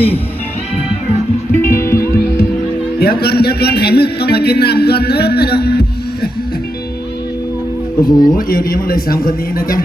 ตีเดี๋ยวก่อนเดี๋ยวก่อนแห่มึกต้องมากินน้ำก่อนเนอะไม่เนาะโอ้โหเอวดีมากเลยสามคนนี้นะจ๊ะ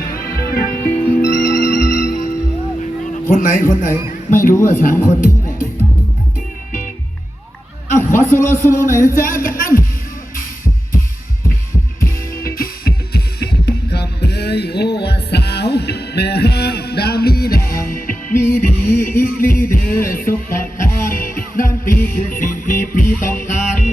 คนไหนคนไหน ไม่รู้อะสามคนนี้แหละอะขอโโลสโลหน่อยนะจ๊ะ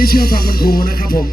นี้เชื่อฟังคุณครูนะครับผม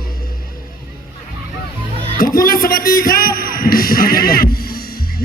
ขอบคุณและสวัสดีครับ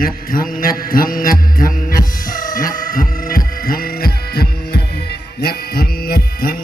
งัดทางงัดทางงัดทางงัดงัดทางงัดทางงัดทางงัดงัดทางงัดทาง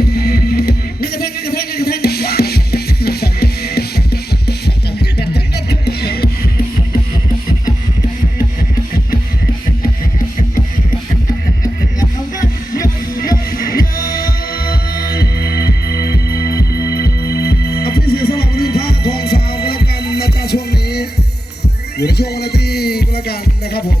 อยู่ในช่วงวันละที่ก็แล้วกันนะครับผม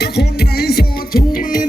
ถ้าคนไหนโสดชูมือ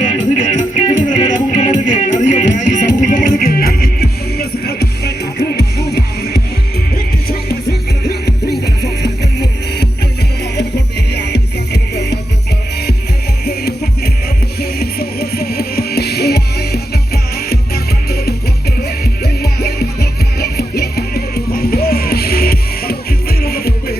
Adiós,